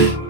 you